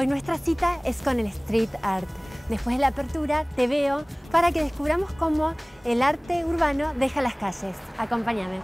Hoy nuestra cita es con el street art. Después de la apertura te veo para que descubramos cómo el arte urbano deja las calles. Acompáñame.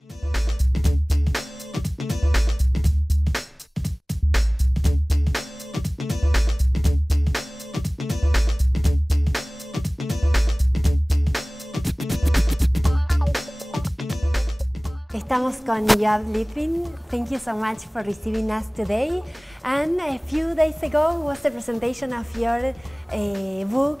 Estamos con Yoav Litvin. Thank you so much for receiving us today. And a few days ago was the presentation of your uh, book,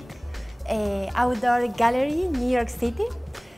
uh, Outdoor Gallery, New York City.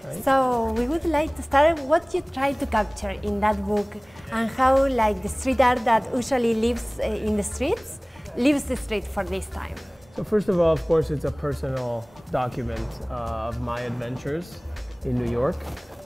Right. So we would like to start what you try to capture in that book and how like the street art that usually lives uh, in the streets, leaves the street for this time. So first of all, of course, it's a personal document uh, of my adventures in New York.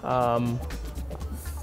Um,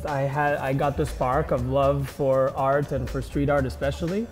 I had I got the spark of love for art and for street art especially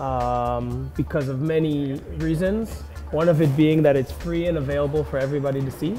um, because of many reasons. One of it being that it's free and available for everybody to see,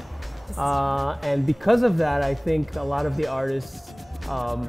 uh, and because of that, I think a lot of the artists um,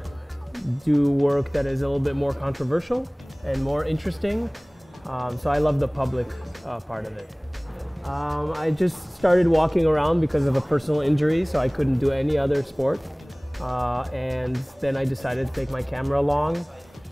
do work that is a little bit more controversial and more interesting. Um, so I love the public uh, part of it. Um, I just started walking around because of a personal injury, so I couldn't do any other sport. Uh, and then I decided to take my camera along.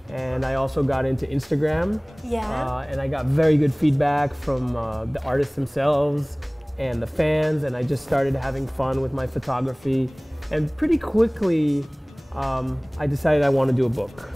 And I also got into Instagram. Yeah. Uh, and I got very good feedback from uh, the artists themselves and the fans. And I just started having fun with my photography. And pretty quickly, um, I decided I want to do a book.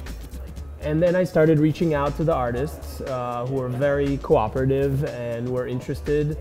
And then I started reaching out to the artists uh, who were very cooperative and were interested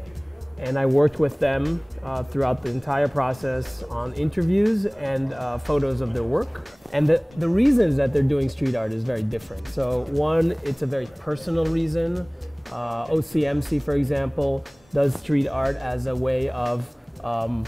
and I worked with them uh, throughout the entire process on interviews and uh, photos of their work. And the, the reasons that they're doing street art is very different. So one, it's a very personal reason. Uh, OCMC, for example, does street art as a way of um,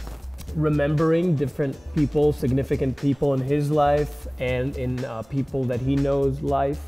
remembering different people, significant people in his life and in uh, people that he knows life.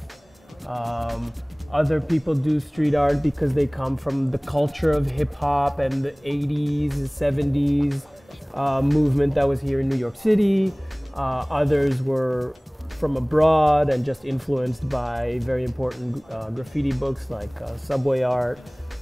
Um, other people do street art because they come from the culture of hip hop and the 80s and 70s uh, movement that was here in New York City. Uh, others were from abroad and just influenced by very important uh, graffiti books like uh, Subway Art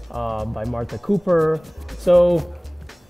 uh, by Martha Cooper. So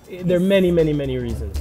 there are many, many, many reasons.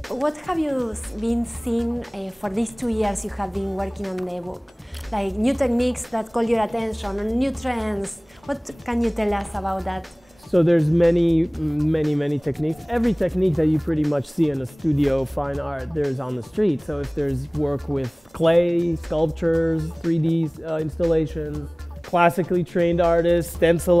What have you been seeing uh, for these two years you have been working on the book? Like new techniques that call your attention, or new trends. What can you tell us about that? So there's many, many, many techniques. Every technique that you pretty much see in a studio, fine art, there's on the street. So if there's work with clay, sculptures, 3D uh, installations, classically trained artists, stencil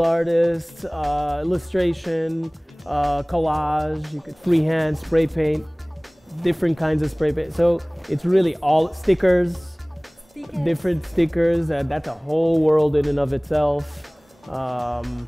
artists, uh, illustration, uh, collage, you could freehand, spray paint, different kinds of spray paint. So it's really all stickers, Stickers. different stickers. Uh, that's a whole world in and of itself. Um,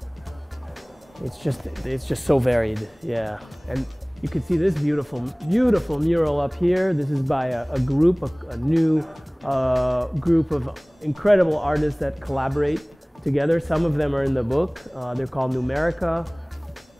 it's just it's just so varied, yeah. And you can see this beautiful beautiful mural up here. This is by a, a group, a, a new uh, group of incredible artists that collaborate together. Some of them are in the book. Uh, they're called Numerica.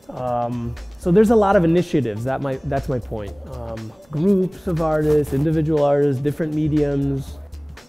Um, so there's a lot of initiatives. That my that's my point. Um, groups of artists, individual artists, different mediums.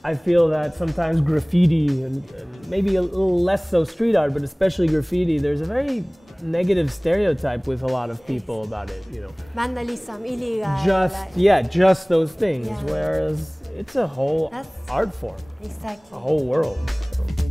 I feel that sometimes graffiti and, and maybe a little less so street art, but especially graffiti, there's a very negative stereotype with a lot of people about it. You know, Vandalism, illegal. just like- yeah, just those things. Yeah. Whereas it's a whole That's- art form, Exactly. a whole world. So.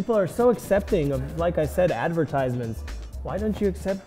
People are so accepting of, like I said, advertisements. Why don't you accept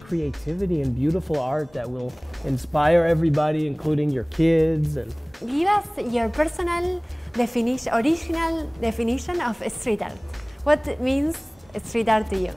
creativity and beautiful art that will inspire everybody, including your kids and Give us your personal definition, original definition of street art. What means street art to you?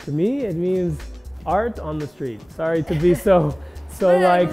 To me, it means art on the street. Sorry to be so So like,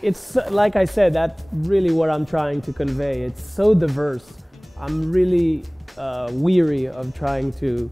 it's like I said, that's really what I'm trying to convey. It's so diverse. I'm really uh, weary of trying to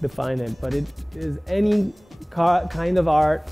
define it, but it is any kind of art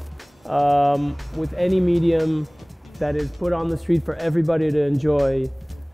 um, with any medium that is put on the street for everybody to enjoy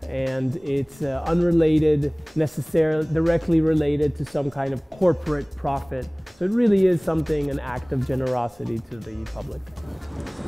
and it's uh, unrelated, necessarily directly related to some kind of corporate profit. So it really is something, an act of generosity to the public.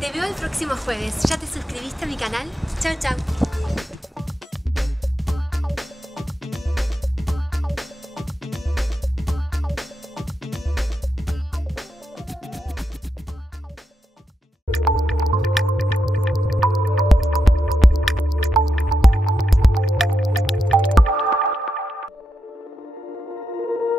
Te veo el próximo jueves. ¿Ya te suscribiste a mi canal? Chao, chao.